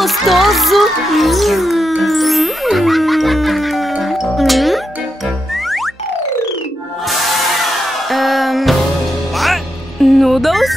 gostoso! Hum. Hum. Ahn, Noodles?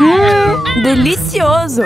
Hum, delicioso.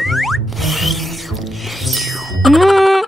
Hum,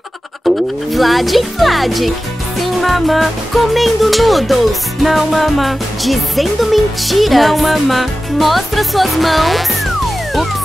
Vlad Vlad, sim, mamã. comendo noodles, Não, mamã. dizendo mentiras. Não, mamã. Mostra suas mãos. Ups.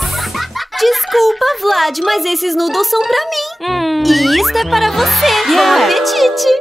Desculpa, Vlad, mas esses noodles são pra mim. Hum, E isto é para você. Yeah. Bom apetite.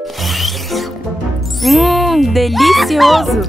hum, delicioso.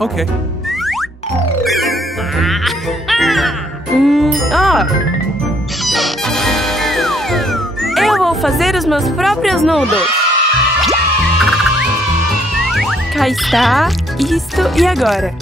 Okay. Hum, ó. Eu vou fazer os meus próprios noodles. Cá está. Isto e agora.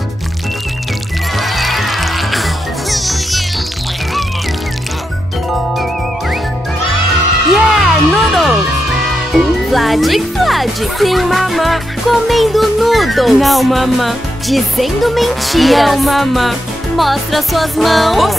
Vlad Vlad, Sim, mamã. comendo noodles. Não, mamã. Dizendo mentiras. Não, mamã. Mostra suas mãos.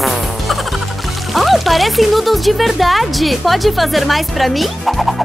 Oh, parecem noodles de verdade. Pode fazer mais pra mim?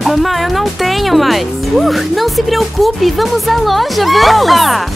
Mamãe, eu não tenho mais. Uh, não se preocupe, vamos à loja, vamos! Olá!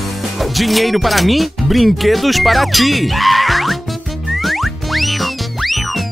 Dinheiro para mim, brinquedos para ti.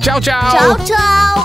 Tchau, tchau. Tchau, tchau!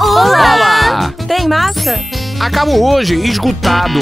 Olá! Olá. Tem massa? Acabo hoje, esgotado.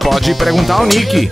Pode perguntar ao Nick.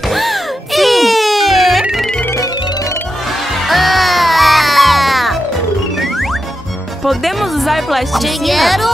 Podemos usar plasticina? dinheiro?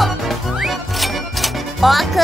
Ok.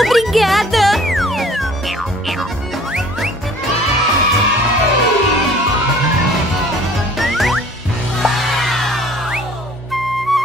Obrigada!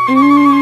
Hum,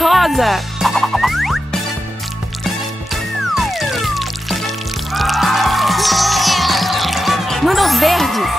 Rosa! Noodles verdes!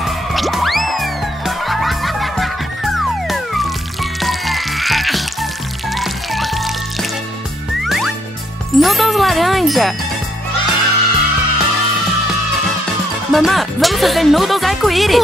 Noodles laranja! Mamã, vamos fazer noodles arco-íris!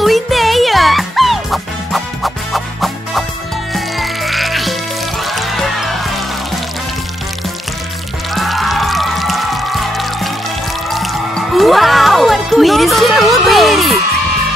Uau! Arco-íris de Noodles!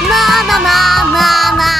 Na, na, na, na, na.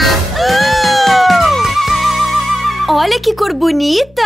Olha que cor bonita!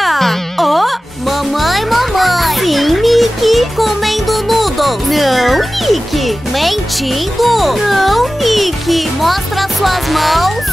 Ó! mamãe, mamãe! Sim, Mickey! Comendo noodles! Não, Mickey! Mentindo! Não, Mickey! Mostra suas mãos!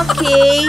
Ok!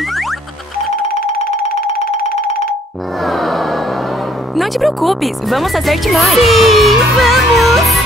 Não te preocupes, vamos fazer-te mais! Sim, vamos!